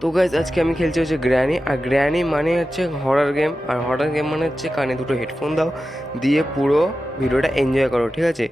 তো গাইজ আজকে আমি খেলছি হচ্ছে গ্র্যানি আর গ্র্যানি মানে হচ্ছে হরার গেম আর হরার গেম মানে হচ্ছে কানে দুটো হেডফোন দাও, দিয়ে পুরো ভিডিওটা এনজয় করো, ঠিক আছে?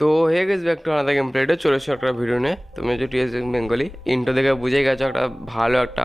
তো হয়ে গেছে ব্যাক টু আলাদা গেম প্লেটে চলেছে একটা ভিডিও নিয়ে। তুমি হচ্ছে টিএস বেঙ্গলি ইন্টো দেখে বুঝে গেছো, একটা ভালো একটা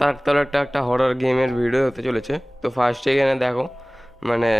তারতলা একটা একটা হরর গেমের ভিডিও হতে চলেছে। তো ফার্স্টে এখানে দেখো মানে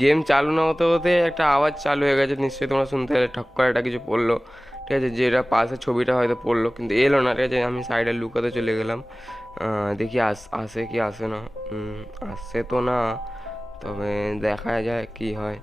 গেম চালু না হতে হতে একটা আওয়াজ চালু হয়ে গেছে, নিশ্চয়ই তোমরা শুনতে পেলে, ঠক করে একটা কিছু পড়ল। ঠিক আছে, যেটা পাশে ছবিটা হয়তো পড়ল, কিন্তু এলো না, ঠিক আছে, আমি সাইডে লুকাতে চলে গেলাম। দেখি আস, আসে কি আসে না। আসে তো না, তবে দেখা যায় কি হয়।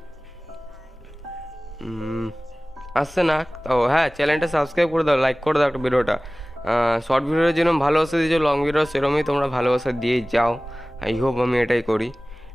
আসছে না তো হ্যাঁ চ্যানেলটা সাবস্ক্রাইব করে দাও লাইক করে দাও একটা ভিডিওটা শর্ট ভিডিওর যেরকম ভালোবাসা দিয়েছ লং ভিডিও সেরকমই তোমরা ভালোবাসা দিয়ে যাও। আই হোপ আমি এটাই করি,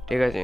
ঠিক আছে?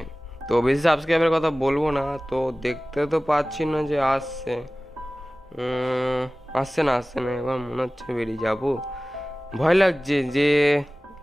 তো বেশি সাবস্ক্রাইবের কথা বলব না, তো দেখতে তো পাচ্ছি না যে আসছে। আসছে না আসছে না, এবার মনে হচ্ছে বেরিয়ে যাব। ভয় লাগছে যে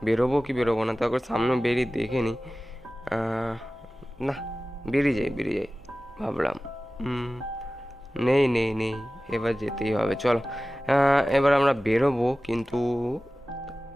বেরোবো কি বেরোবো না, তারপর সামনে বেরিয়ে দেখে নি না, বেরিয়ে যাই বেরিয়ে যাই, ভাবলাম। নেই নেই নেই। এবার যেতেই হবে, চলো। এবার আমরা বেরোবো, কিন্তু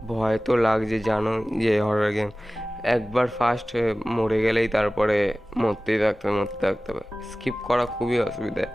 ভয় তো লাগছে জানো যে হরর গেম একবার ফার্স্ট মরে গেলেই তারপরে মরতেই থাকতে হবে মরতে থাকতে হবে। স্কিপ করা খুবই অসুবিধা।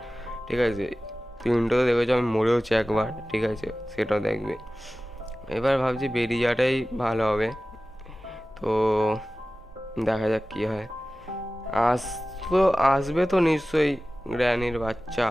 ঠিক আছে? তিনটো তো দেখেছ, আমি মরেওছি একবার, ঠিক আছে? সেটাও দেখবে। এবার ভাবছি বেরিয়ে যাওয়াটাই ভালো হবে। তো দেখা যাক কী হয়। আস, তো আসবে তো নিশ্চয়ই। গ্র্যানির বাচ্চা।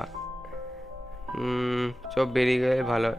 সব বেরিয়ে গেলে ভালো।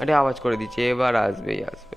আরে, আওয়াজ করে দিচ্ছে, এবার আসবেই, আসবে।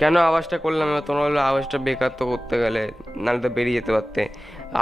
কেন আওয়াজটা করলাম এবার তোমরা বলল আওয়াজটা বেকার তো করতে গেলে, নাহলে তো বেরিয়ে যেতে পারতে।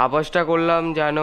আওয়াজটা করলাম যেন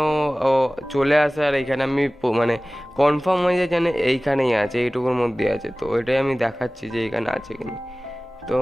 ও চলে আসে আর এইখানে আমি মানে কনফার্ম হয়ে যায় যেন এইখানেই আছে, এইটুকুর মধ্যে আছে। তো ওইটাই আমি দেখাচ্ছি যে এইখানে আছে কিনা তো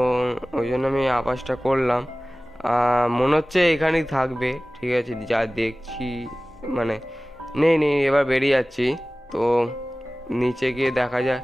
ওই জন্য আমি আওয়াজটা করলাম। মনে হচ্ছে এখানেই থাকবে, ঠিক আছে, যা দেখছি মানে নেই নেই, এবার বেরিয়ে যাচ্ছি। তো নিচে গিয়ে দেখা যায়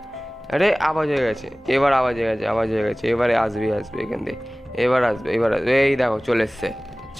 আরে, আওয়াজ হয়ে গেছে। এবার আওয়াজ হয়ে গেছে, আওয়াজ হয়ে গেছে। এবারে আসবে আসবে এখান থেকে এবার আসবে এবার আসবে। এই দেখো, চলে এসছে।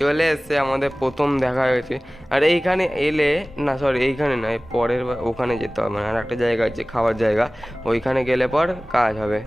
চলে এসছে, আমাদের প্রথম দেখা হয়েছে আর এইখানে এলে, না সরি এইখানে নয়, পরের ওখানে যেতে হবে। মানে আর একটা জায়গা আছে, খাওয়ার জায়গা। ওইখানে গেলে পর কাজ হবে।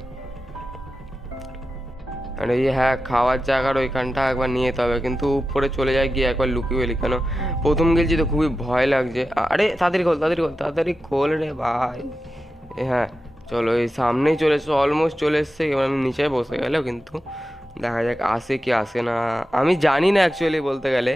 আর ওই হ্যাঁ খাওয়ার জায়গার ওইখানটা একবার নিয়ে যেতে হবে। কিন্তু উপরে চলে যায় গিয়ে একবার লুকিয়ে এলি কেন? প্রথম গেলছি তো খুবই ভয় লাগছে। আরে তাড়াতাড়ি খোল তাড়াতাড়ি খোল তাড়াতাড়ি খোল রে ভাই। হ্যাঁ চলো এই সামনেই চলে এসছে অলমোস্ট চলে এসছে, এবার আমি নিচে বসে গেলেও কিন্তু দেখা যাক আসে কি আসে না। আমি জানি না অ্যাকচুয়ালি বলতে গেলে।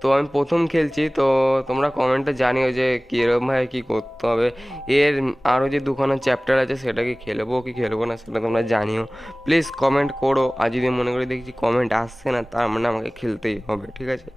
তো আমি প্রথম খেলছি, তো তোমরা কমেন্টে জানিও যে কীরকমভাবে কী করতে হবে। এর আরও যে দুখানা চ্যাপ্টার আছে, সেটা কি খেলব কি খেলব না, সেটা তোমরা জানিও। প্লিজ কমেন্ট করো, আর যদি মনে করি দেখছি কমেন্ট আসছে না, তার মানে আমাকে খেলতেই হবে, ঠিক আছে?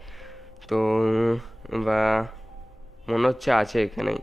তো, বা, মনে হচ্ছে আছে এখানেই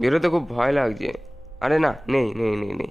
বেরোতে খুব ভয় লাগছে। আরে না, নেই নেই নেই নেই।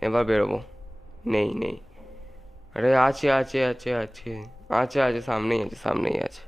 এবার বেরোবো। নেই নেই। আরে আছে আছে আছে আছে। আছে আছে, সামনেই আছে সামনেই আছে।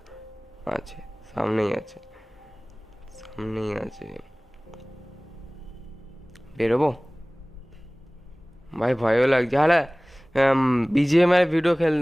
আছে, সামনেই আছে সামনেই আছে। বেরোবো? ভাই, ভয়ও লাগছে। হ্যাঁ বিজিএম এর ভিডিও খেল,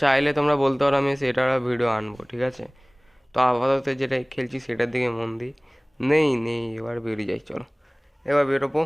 চাইলে তোমরা বলতে পারো আমি সেটার ভিডিও আনব, ঠিক আছে? তো আপাতত যেটা খেলছি সেটার দিকে মন দিই। নেই নেই, এবার বেরিয়ে যাই, চলো। এবার বেরোবো।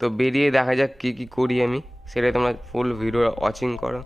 তো বেরিয়ে দেখা যাক কী কী করি আমি। সেটাই তোমরা ফুল ভিডিও ওয়াচিং করো।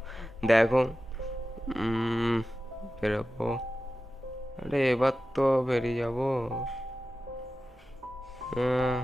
দেখো বেরোবো। আরে এবার তো বেরিয়ে যাব।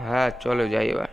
হ্যাঁ চলো যাই এবার।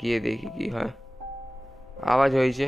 গিয়ে দেখি কি হয়। আওয়াজ হয়েছে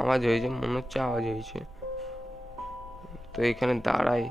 আওয়াজ হয়েছে, মনে হচ্ছে আওয়াজ হয়েছে। তো এখানে দাঁড়াই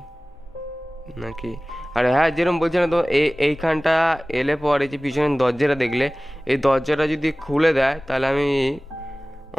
নাকি? আরে হ্যাঁ যেরকম বলছে না তো এই এইখানটা এলে পরে যে পিছনের দরজাটা দেখলে, এই দরজাটা যদি খুলে দেয়, তাহলে আমি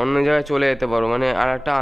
অন্য জায়গায় চলে যেতে পারব। মানে আর একটা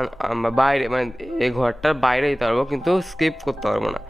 বাইরে মানে এই ঘরটার বাইরে যেতে পারব কিন্তু স্কিপ করতে পারব না।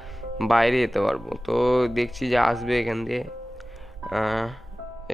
বাইরে যেতে পারব। তো দেখছি যে আসবে এখান দিয়ে।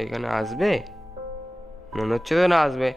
এখানে আসবে? মনে হচ্ছে তো না আসবে।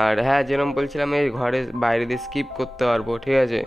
আর হ্যাঁ যেরকম বলছিলাম, এই ঘরে বাইরে দিয়ে স্কিপ করতে পারব, ঠিক আছে?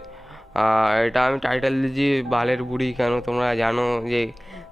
আর এটা আমি টাইটেল দিয়েছি, বালের বুড়ি কেন? তোমরা জানো যে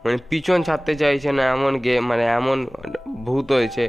মানে পিছন ছাড়তে চাইছে না, এমন গেম মানে এমন ভূত হয়েছে।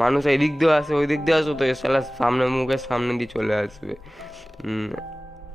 মানুষ এদিক দিয়ে আসে ওই দিক দিয়ে আসো, তো শালা সামনে মুখের সামনে দিয়ে চলে আসবে।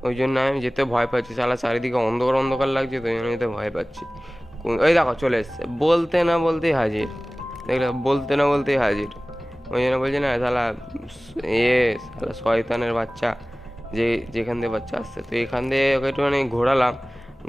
ওই জন্য আমি যেতে ভয় পাচ্ছি সালা চারিদিকে অন্ধকার অন্ধকার লাগছে, তো ওই জন্য যেতে ভয় পাচ্ছি। ওই দেখো, চলে এসছে। বলতে না বলতেই হাজির। দেখলে, বলতে না বলতেই হাজির। ওই জন্য বলছি না সালা এ সালা শয়তানের বাচ্চা, যে যেখান দিয়ে বাচ্চা আসছে, তো এখান দিয়ে ওকে একটুখানি ঘোরালাম।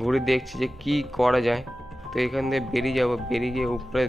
ঘুরে দেখছি যে কি করা যায়। তো এখান দিয়ে বেরিয়ে যাব, বেরিয়ে গিয়ে উপরে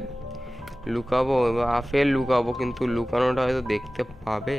লুকাবো বা ফের লুকাবো, কিন্তু লুকানোটা হয়তো দেখতে পাবে।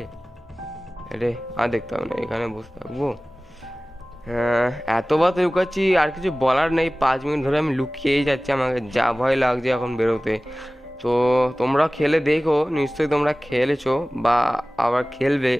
রে আর দেখতে হবে না, এখানে বসে থাকব। এতবার তো লুকাচ্ছি, আর কিছু বলার নেই। পাঁচ মিনিট ধরে আমি লুকিয়েই যাচ্ছি, আমাকে যা ভয় লাগছে এখন বেরোতে। তো, তোমরা খেলে দেখো, নিশ্চয়ই তোমরা খেলেছো, বা আবার খেলবে।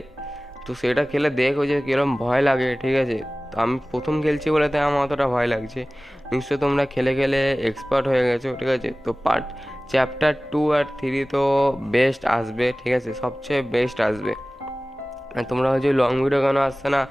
তো সেটা খেলে দেখো যে কীরকম ভয় লাগে, ঠিক আছে? তো আমি প্রথম খেলছি বলে তাই আমার অতটা ভয় লাগছে। নিশ্চয়ই তোমরা খেলে খেলে এক্সপার্ট হয়ে গেছো, ঠিক আছে? তো পার্ট চ্যাপ্টার টু আর থ্রি তো বেস্ট আসবে, ঠিক আছে? সবচেয়ে বেস্ট আসবে। তোমরা হচ্ছে লং ভিডিও কেন আসছে না?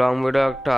লং ভিডিও একটা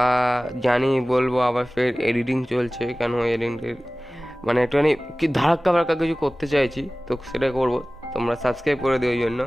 জানি, বলব, আবার ফের এডিটিং চলছে, কেন এডিটিং মানে একটুখানি কি ধাক্কা ফাক্কা কিছু করতে চাইছি, তো সেটা করব। তোমরা সাবস্ক্রাইব করে দিও ওই জন্য।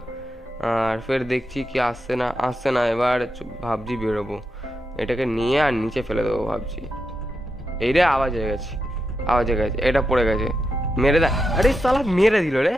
আর ফের দেখছি কি আসছে না আসছে না, এবার ভাবছি বেরোবো। এটাকে নিয়ে আর নিচে ফেলে দেবো ভাবছি। এই রে, আওয়াজ হয়ে গেছে, আওয়াজ হয়ে গেছে, এটা পড়ে গেছে। মেরে দা। আরে সালা মেরে দিল রে।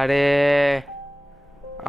আরে,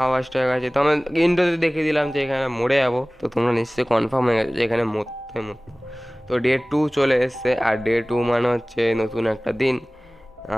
আওয়াজটা হয়ে গেছে। তো আমি ইন্ডোতে দেখে দিলাম যে এখানে মরে যাব। তো তোমরা নিশ্চয়ই কনফার্ম হয়ে গেছো যে এখানে মরতে মরতে তো ডে টু চলে এসছে। আর ডে টু মানে হচ্ছে নতুন একটা দিন।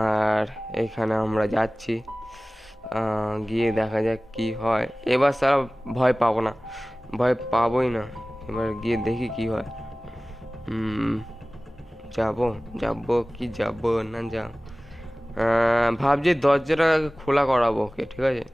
আর এখানে আমরা যাচ্ছি। গিয়ে দেখা যাক কি হয়। এবার সারা ভয় পাবো না। ভয় পাবোই না। এবার গিয়ে দেখি কি হয়। যাব যাব কি যাব না যা ভাবছি দরজাটা খোলা করাবো ওকে, ঠিক আছে?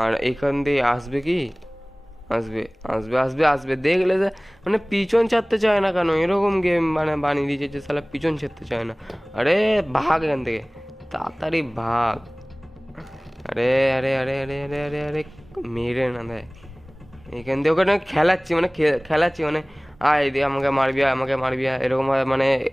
আর এখান দিয়ে আসবে কি? আসবে আসবে আসবে আসবে। দেখলে যে মানে পিছন ছাড়তে চায় না কেন? এরকম গেম মানে বানিয়ে দিয়েছে যে সালা পিছন ছাড়তে চায় না। আরে, ভাগ এখান থেকে। তাড়াতাড়ি ভাগ। আরে আরে আরে আরে আরে আরে আরে, মেরে না দেয় এখান দিয়ে ওখানে খেলাচ্ছি মানে খেলাচ্ছি মানে আয় দিয়ে আমাকে মারবি, আয়, আমাকে মারবি, আয়। এরকমভাবে মানে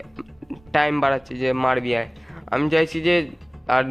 টাইম বাড়াচ্ছি যে, মারবি, আয়। আমি চাইছি যে আর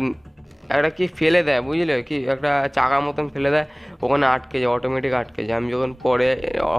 একটা কি ফেলে দেয়, বুঝলে? কি একটা চাকার মতন ফেলে দেয়, ওখানে আটকে যায় অটোমেটিক আটকে যায়। আমি যখন পরে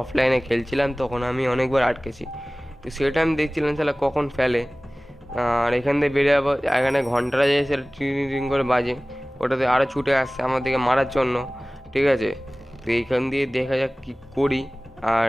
অফলাইনে খেলছিলাম, তখন আমি অনেকবার আটকেছি। তো সেটা আমি দেখছিলাম, তাহলে কখন ফেলে? আর এখান দিয়ে বেরিয়ে যাব, এখানে ঘন্টাটা যায় সেটা টিং করে বাজে। ওটাতে আরও ছুটে আসছে আমার দিকে মারার জন্য, ঠিক আছে? তো এইখান দিয়ে দেখা যাক কী করি। আর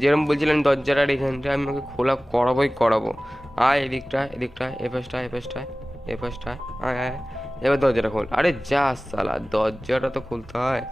যেরকম বলছিলাম, দরজাটার এখানটা আমি ওকে খোলা করাবোই করাবো। আয় এদিকটা এদিকটা এ পাশটা এ পাশটা এ আয় এবার দরজাটা খোল। আরে যা সালা, দরজাটা তো খুলতে হয়।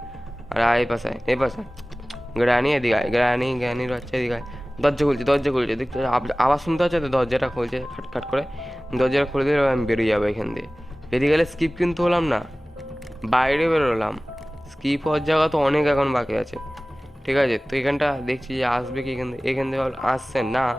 আর আয় পাশে এ পাশে গ্রানি এদিকে আয় গ্রানি গ্রানির বাচ্চা এদিকে আয়। দরজা খুলছে দরজা খুলছে, দেখতে আব- আওয়াজ শুনতে হচ্ছে তো দরজাটা খুলছে খাটখাট করে। দরজাটা খুলে দিলে আমি বেরিয়ে যাব এখান দিয়ে। বেরিয়ে গেলে স্কিপ কিন্তু হলাম না। বাইরে বেরোলাম। স্কিপ হওয়ার জায়গা তো অনেক এখন বাকি আছে। ঠিক আছে, তো এখানটা দেখছি যে আসবে কি এখান থেকে এখান থেকে আসছে না।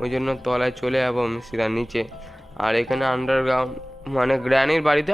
ওই জন্য তলায় চলে যাব আমি, সিধা নিচে। আর এখানে আন্ডারগ্রাউন্ড মানে গ্র্যানির বাড়িতে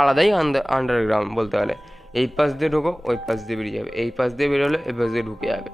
আলাদাই আন্ডারগ্রাউন্ড বলতে গেলে। এই পাশ দিয়ে ঢুকো, ওই পাশ দিয়ে বেরিয়ে যাবে। এই পাশ দিয়ে বেরোলে এই পাশ দিয়ে ঢুকে যাবে।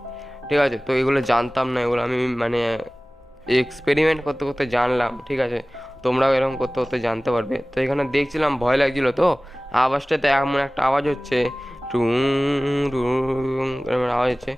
ঠিক আছে? তো এগুলো জানতাম না, এগুলো আমি মানে এক্সপেরিমেন্ট করতে করতে জানলাম, ঠিক আছে? তোমরাও এরকম করতে করতে জানতে পারবে। তো এখানে দেখছিলাম, ভয় লাগছিল তো। আওয়াজটাতে এমন একটা আওয়াজ হচ্ছে, টুং আওয়াজ হচ্ছে।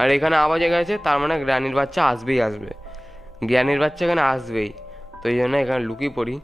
আর এখানে আওয়াজ গেছে তার মানে গ্রানির বাচ্চা আসবেই আসবে। জ্ঞানীর বাচ্চা এখানে আসবেই। তো এই জন্য এখানে লুকিয়ে পড়ি।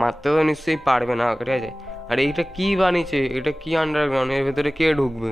মারতে তো নিশ্চয়ই পারবে না, ঠিক আছে? আর এইটা কী বানিয়েছে? এটা কী আন্ডারগ্রাউন্ড এর ভেতরে কে ঢুকবে?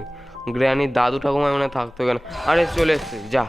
গ্র্যানির দাদু ঠাকুমা মানে থাকতো কেন আরে চলে এসছে, যা।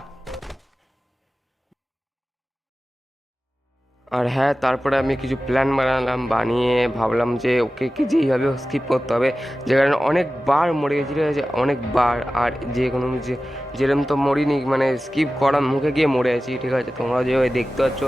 আর হ্যাঁ তারপরে আমি কিছু প্ল্যান বানালাম, বানিয়ে ভাবলাম যে ওকে কি যেইভাবে স্কিপ করতে হবে। যে কারণে অনেকবার মরে গেছি, ঠিক আছে? অনেকবার। আর যে কোনো যে যেরকম তো মরিনি মানে স্কিপ করার মুখে গিয়ে মরে আছি, ঠিক আছে? তোমরা যেভাবে দেখতে পাচ্ছ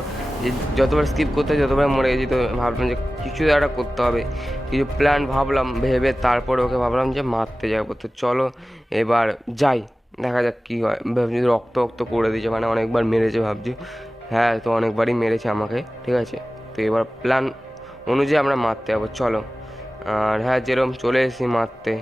যে, যতবার স্কিপ করতে যতবার মরে গেছি, তো ভাবলাম যে কিছু একটা করতে হবে। কিছু প্ল্যান ভাবলাম, ভেবে তারপরে ওকে ভাবলাম যে মারতে যাব। তো চলো, এবার যাই। দেখা যাক কী হয়। ভাবছি রক্ত রক্ত করে দিয়েছে মানে অনেকবার মেরেছে, ভাবছি। হ্যাঁ তো অনেকবারই মেরেছে আমাকে, ঠিক আছে? তো এবার প্ল্যান অনুযায়ী আমরা মারতে যাব, চলো। আর হ্যাঁ যেরকম চলে এসেছি মারতে।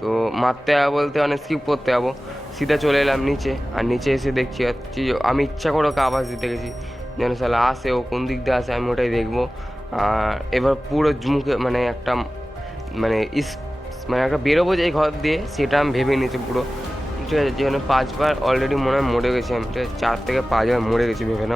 তো মারতে যাব বলতে অনেক স্কিপ করতে যাব। সিধা চলে এলাম নিচে, আর নিচে এসে দেখছি আমি ইচ্ছা করে ওকে আওয়াজ দিতে গেছি। যেন সালা আসে, ও কোন দিক দিয়ে আসে, আমি ওটাই দেখব। আর এবার পুরো মুখে মানে একটা মানে ইস মানে একটা বেরোবো যে ঘর দিয়ে, সেটা আমি ভেবে নিয়েছি পুরো। ঠিক আছে যেখানে পাঁচবার অলরেডি মনে হয় মরে গেছি আমি, ঠিক আছে, চার থেকে পাঁচবার মরে গেছি ভেবে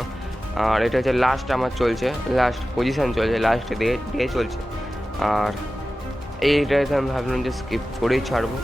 আর এটা হচ্ছে লাস্ট আমার চলছে লাস্ট পজিশান চলছে লাস্ট ডে ডে চলছে। আর এইটাতে আমি ভাবলাম যে স্কিপ করেই ছাড়বো,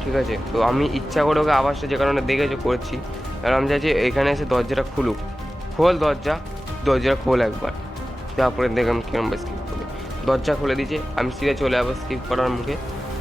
ঠিক আছে? তো আমি ইচ্ছা করে ওকে আওয়াজটা যে কারণে দেখেছ করছি, কারণ আমি চাইছি এখানে এসে দরজাটা খুলুক। খোল দরজা, দরজাটা খোল একবার। তারপরে দেখলাম কিরম স্কিপ করি। দরজা খুলে দিয়েছে, আমি সিধে চলে যাব স্কিপ করার মুখে।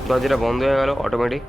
দরজাটা বন্ধ হয়ে গেল অটোমেটিক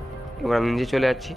এবার আমি নিজে চলে যাচ্ছি।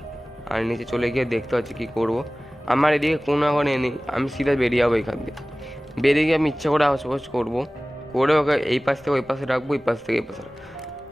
আর নিচে চলে গিয়ে দেখতে পাচ্ছি কী করব। আমার এদিকে কোনো কোনো নেই, আমি সিধা বেরিয়ে যাব এখান থেকে বেরিয়ে গিয়ে আমি ইচ্ছা করে ফাওয়াজ করব, করে ওকে এই পাশ থেকে ওই পাশে রাখব, এই পাশ থেকে এই পাশে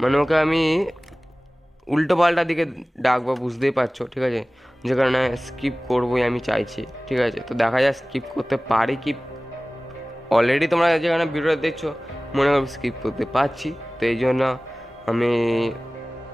মানে ওকে আমি উল্টো পাল্টা দিকে ডাকবো, বুঝতেই পারছ, ঠিক আছে? যে কারণে স্কিপ করবোই, আমি চাইছি, ঠিক আছে? তো দেখা যায় স্কিপ করতে পারি কি? অলরেডি তোমরা যেখানে ভিডিওটা দেখছ, মনে করো স্কিপ করতে পারছি, তো এই জন্য আমি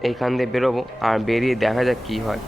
এইখান দিয়ে বেরোবো, আর বেরিয়ে দেখা যাক কী হয়।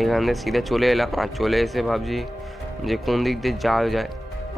এখান দিয়ে সিধে চলে এলাম। আর চলে এসে ভাবছি যে কোন দিক দিয়ে যাওয়া যায়।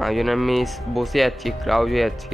আর জন্য আমি বসে যাচ্ছি ক্রাউজ হয়ে যাচ্ছি।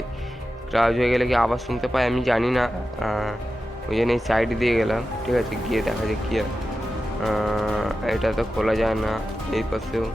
ক্রাউজ হয়ে গেলে কি আবার শুনতে পাই আমি জানি না। ওই জন্য এই সাইড দিয়ে গেলাম, ঠিক আছে? গিয়ে দেখা যাক কী এটা তো খোলা যায় না, এই পাশেও।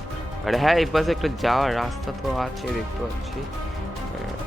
আরে হ্যাঁ এই পাশে একটা যাওয়ার রাস্তা তো আছে, দেখতে পাচ্ছি।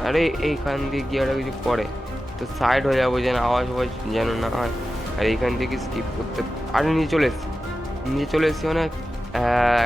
আরে এইখান দিয়ে গিয়ে একটা কিছু করে। তো সাইড হয়ে যাব যেন আওয়াজ ফাওয়াজ যেন না হয়। আর এইখান থেকে স্কিপ করতে আরে নিয়ে চলে এসছি। নিয়ে চলে এসেছি মানে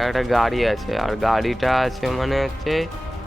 একটা গাড়ি আছে। আর গাড়িটা আছে মানে হচ্ছে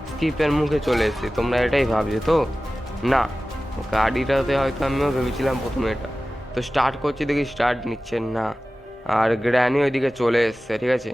স্কিপের মুখে চলে এসেছি। তোমরা এটাই ভাবছ তো? না, গাড়িটাতে হয়তো আমিও ভেবেছিলাম প্রথমে এটা। তো স্টার্ট করছি দেখি স্টার্ট নিচ্ছে না। আর গ্র্যানি ওইদিকে চলে এসছে, ঠিক আছে?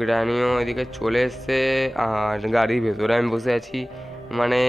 গ্র্যানিও ওইদিকে চলে এসছে, আর গাড়ির ভেতরে আমি বসে আছি। মানে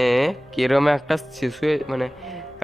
কিরম একটা শিশু মানে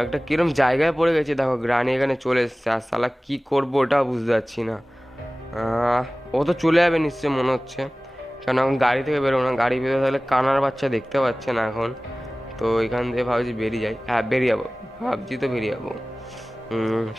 একটা কিরম জায়গায় পড়ে গেছে। দেখো গ্রানি এখানে চলে এসছে। আর সালা কী করব ওটাও বুঝতে পারছি না। ও তো চলে যাবে নিশ্চয়ই, মনে হচ্ছে। কারণ এখন গাড়ি থেকে বেরোবো না। গাড়ি বেরোতে তাহলে কানার বাচ্চা দেখতে পাচ্ছে না এখন। তো এখান থেকে ভাবছি বেরিয়ে যাই। হ্যাঁ বেরিয়ে যাব। ভাবছি তো বেরিয়ে যাব।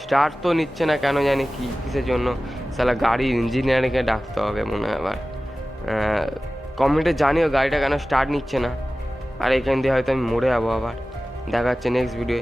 স্টার্ট তো নিচ্ছে না কেন জানি কি, কিসের জন্য? সালা গাড়ির ইঞ্জিনিয়ারিংকে ডাকতে হবে মনে হয় আবার। কমেন্টে জানিও গাড়িটা কেন স্টার্ট নিচ্ছে না। আর এখান দিয়ে হয়তো আমি মরে যাব আবার। দেখা যাচ্ছে নেক্সট ভিডিও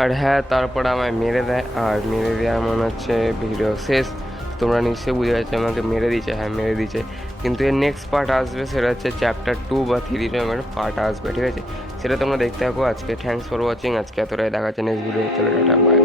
আর হ্যাঁ তারপর আমায় মেরে দেয়। আর মেরে দেওয়া মনে হচ্ছে ভিডিও শেষ। তোমরা নিশ্চয়ই বুঝে যাচ্ছে আমাকে মেরে দিচ্ছে হ্যাঁ মেরে দিচ্ছে কিন্তু এর নেক্সট পার্ট আসবে, সেটা হচ্ছে চ্যাপ্টার টু বা থ্রি একটা পার্ট আসবে, ঠিক আছে? সেটা তোমরা দেখতে থাকো, আজকে থ্যাংকস ফর ওয়াচিং আজকে এতটাই দেখা যাচ্ছে নেক্সট ভিডিও চলে টাটা বাই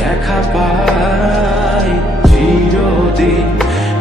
দেখা পাই, চিরদিন।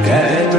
কেন